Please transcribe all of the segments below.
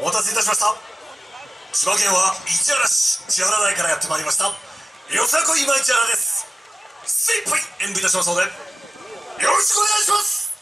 お待たせいたしました。千葉県は市原市千原台からやってまいりました。よさこい今市原です。精一杯演舞いたしますのでよろしくお願いします。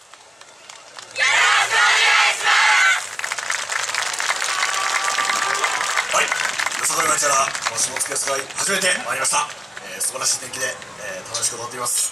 はい。よさこい今市原この下野すがい初めて参りました、えー、素晴らしい天気で、えー、楽しく踊っています。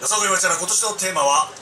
よさこい今市原今年のテーマは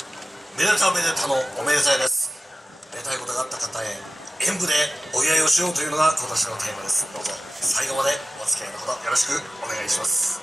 めでためでたのおめでたいです。めでたいことがあった方へ演舞でお祝いをしようというのが今年のテーマです。どうぞ。最後までお付き合いのほどよろしくお願いします。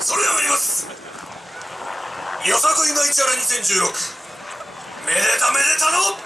それでは参ります。よさこいの市原2016めでためでたの。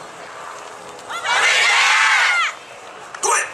ごめん。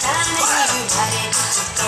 ために生まれてきて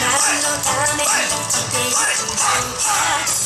何のために生きていくのか。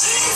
Yeah.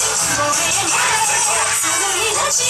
「それならばい街」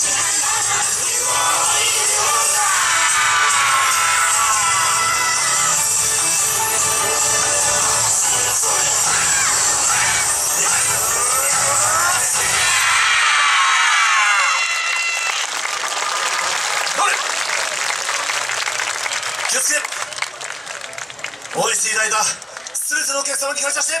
応援していただいた全てのお客様に感謝して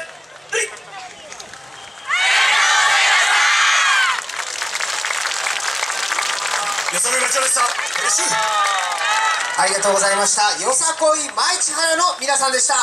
礼よさこい町原でした。嬉しいありがとうございました。よさこい舞千原の皆さんでした。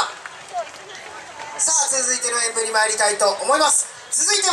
さあ続いての演舞に参りたいと思います。続いては